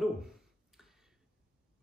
Hallo,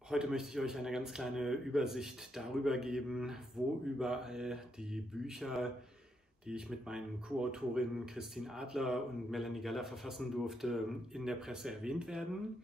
heute möchte ich euch eine ganz kleine Übersicht darüber geben, wo überall die Bücher, die ich mit meinen Co-Autorinnen Christine Adler und Melanie Galler verfassen durfte, in der Presse erwähnt werden.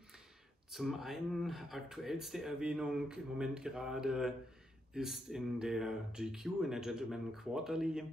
Zum einen aktuellste Erwähnung im Moment gerade ist in der GQ, in der Gentleman Quarterly,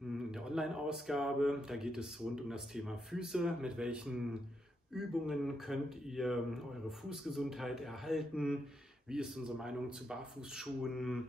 in der Online-Ausgabe. Da geht es rund um das Thema Füße, mit welchen Übungen könnt ihr eure Fußgesundheit erhalten? Wie ist unsere Meinung zu Barfußschuhen?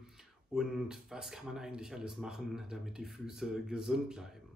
Und was kann man eigentlich alles machen, damit die Füße gesund bleiben?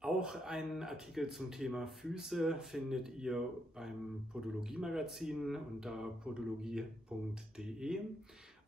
Auch einen Artikel zum Thema Füße findet ihr beim Podologie-Magazin unter podologie.de.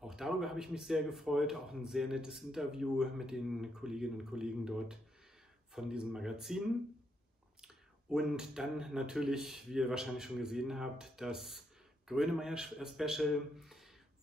Auch darüber habe ich mich sehr gefreut. Auch ein sehr nettes Interview mit den Kolleginnen und Kollegen dort von diesem Magazin. Und dann natürlich, wie ihr wahrscheinlich schon gesehen habt, das Grönemeyer Special,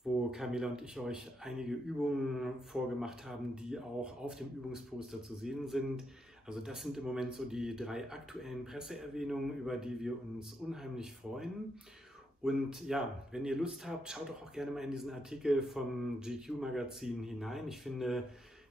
wo Camilla und ich euch einige Übungen vorgemacht haben, die auch auf dem Übungsposter zu sehen sind. Also das sind im Moment so die drei aktuellen Presseerwähnungen, über die wir uns unheimlich freuen. Und ja, wenn ihr Lust habt, schaut doch auch gerne mal in diesen Artikel vom GQ-Magazin hinein. Ich finde,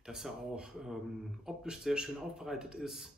dass er auch ähm, optisch sehr schön aufbereitet ist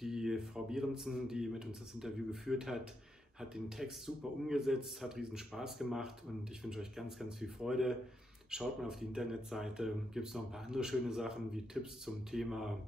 die Frau Bierensen, die mit uns das Interview geführt hat, hat den Text super umgesetzt, hat riesen Spaß gemacht und ich wünsche euch ganz, ganz viel Freude. Schaut mal auf die Internetseite, gibt es noch ein paar andere schöne Sachen wie Tipps zum Thema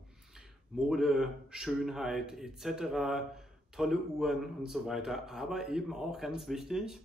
Mode, Schönheit etc., tolle Uhren und so weiter, aber eben auch ganz wichtig,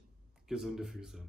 gesunde Füße.